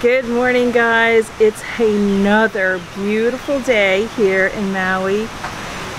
Good morning guys. It's another beautiful day here in Maui.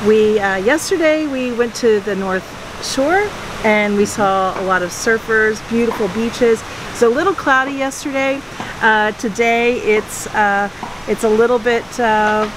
We uh, Yesterday we went to the North Shore and we saw a lot of surfers, beautiful beaches. It's a little cloudy yesterday. Uh, today it's uh, it's a little bit uh,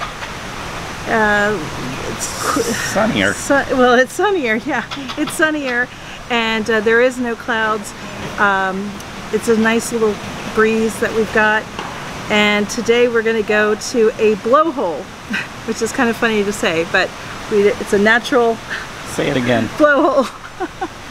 uh, it's sunnier. well, it's sunnier. Yeah, it's sunnier, and uh, there is no clouds. Um, it's a nice little breeze that we've got. And today we're going to go to a blowhole, which is kind of funny to say, but we, it's a natural. Say it again. Blowhole.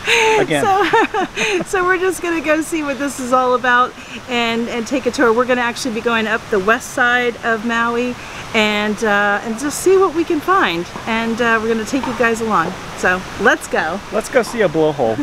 Again. So, so, we're just gonna go see what this is all about and, and take a tour. We're gonna actually be going up the west side of Maui and, uh, and just see what we can find. And uh, we're gonna take you guys along. So let's go. Let's go see a blowhole.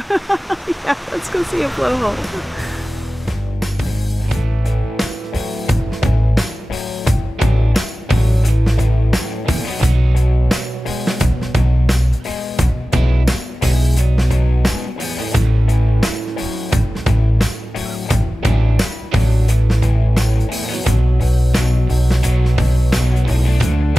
yeah, let's go see a blowhole.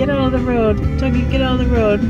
Get out of the road. Doggy, get out of the road.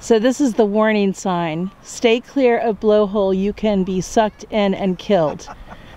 So this is the warning sign. Stay clear of blowhole. You can be sucked in and killed.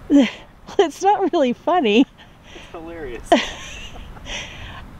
it's not really funny. It's hilarious.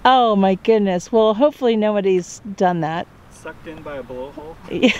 Oh my goodness. Well, hopefully nobody's done that. Sucked in by a blowhole? Yeah.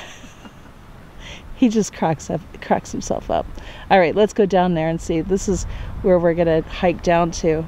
he just cracks up cracks himself up. All right, let's go down there and see. This is where we're going to hike down to.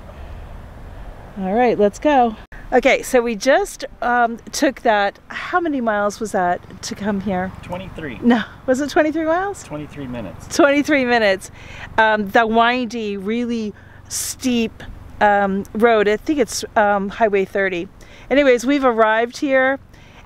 All right, let's go. Okay, so we just um, took that. How many miles was that to come here? 23. No, was it 23 miles? 23 minutes. 23 minutes. Um, the windy, really steep um, road. I think it's um, Highway 30. Anyways, we've arrived here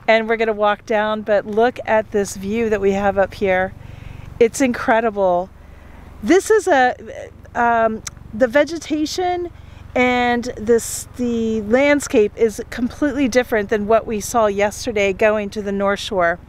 and we're going to walk down, but look at this view that we have up here. It's incredible. This is a, um, the vegetation and this the landscape is completely different than what we saw yesterday going to the North Shore.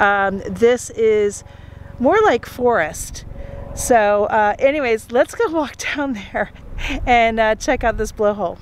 Um, this is more like forest. So uh, anyways, let's go walk down there and uh, check out this blowhole.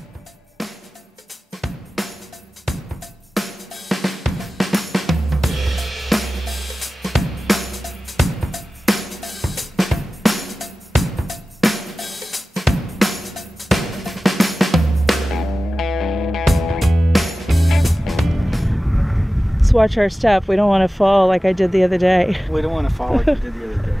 Let's watch our step. We don't want to fall like I did the other day. We don't want to fall like we did the other day.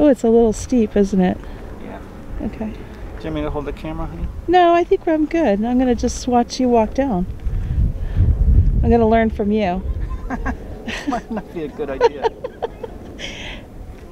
Oh, it's a little steep, isn't it? Yeah. Okay. Do you want me to hold the camera, honey? No, I think I'm good. I'm going to just watch you walk down. I'm going to learn from you. Might not be a good idea.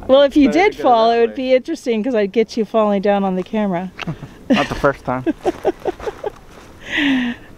well, if you did fall, it would way. be interesting because I'd get you falling down on the camera. not the first time.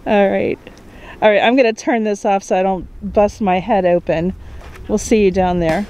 All right. All right, I'm going to turn this off so I don't bust my head open. We'll see you down there.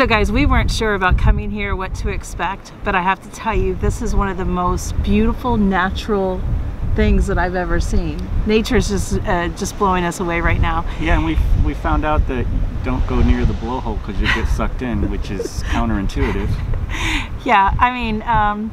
So guys, we weren't sure about coming here, what to expect, but I have to tell you, this is one of the most beautiful natural things that I've ever seen. Nature's just uh, just blowing us away right now. Yeah, and we we found out that don't go near the blowhole because you get sucked in, which is counterintuitive. Yeah, I mean, um,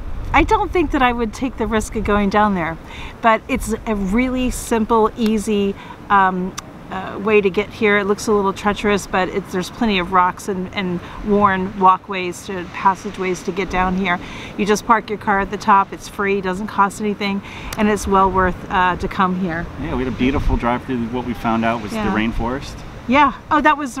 I don't think that I would take the risk of going down there, but it's a really simple, easy um, uh, way to get here. It looks a little treacherous, but it's, there's plenty of rocks and, and worn walkways to passageways to get down here. You just park your car at the top. It's free, doesn't cost anything, and it's well worth uh, to come here. Yeah, we had a beautiful drive through. What we found out was Yeah. the rainforest. Yeah. Oh, that was the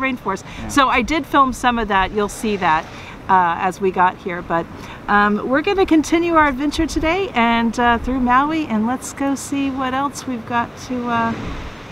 rainforest. So I did film some of that. You'll see that uh, as we got here. But um, we're going to continue our adventure today and uh, through Maui, and let's go see what else we've got to uh,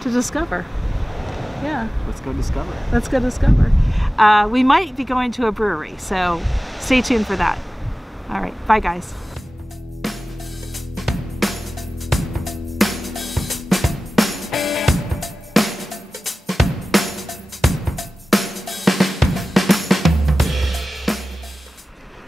to discover. Yeah, Let's go discover. let's go discover. Uh, we might be going to a brewery, so stay tuned for that. All right. Bye, guys.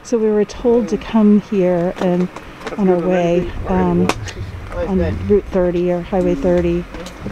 So we were told to come here and on our way um, on Route 30 or Highway 30.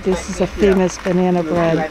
This is a famous banana bread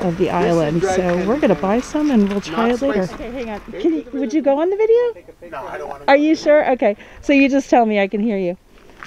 of the island. So we're gonna buy some and we'll try it later. Okay, hang on. Can you, would you go on the video? No, I don't want to. Are you sure? Okay. So you just tell me I can hear you.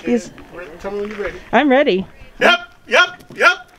These- Tell me when you're ready. I'm ready. Yep, yep, yep,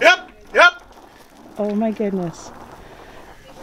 yep, yep. Oh my goodness.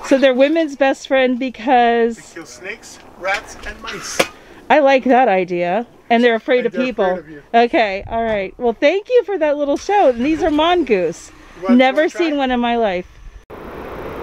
So they're women's best friend because Kill snakes, rats, and mice. I like that idea. And they're afraid And of they're people. afraid of. Okay, all right. Well, thank you for that little show. And these are mongoose. Never seen one in my life.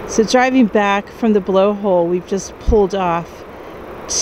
So driving back from the blowhole, we've just pulled off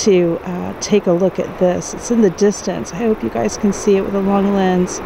to uh, take a look at this. It's in the distance. I hope you guys can see it with a long lens.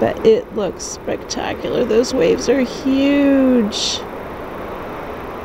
But it looks spectacular. Those waves are huge.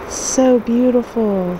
So beautiful.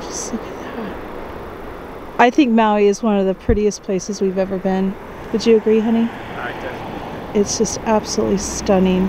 Just look at that. I think Maui is one of the prettiest places we've ever been. Would you agree, honey? It's just absolutely stunning.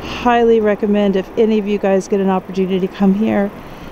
Highly recommend if any of you guys get an opportunity to come here.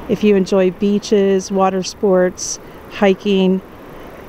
If you enjoy beaches, water sports, hiking,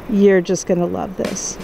you're just going to love this.